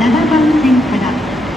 7番線から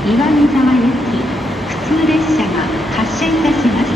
岩見沢行き普通列車が発車いたします。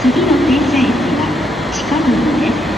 次の停車駅は地下道です。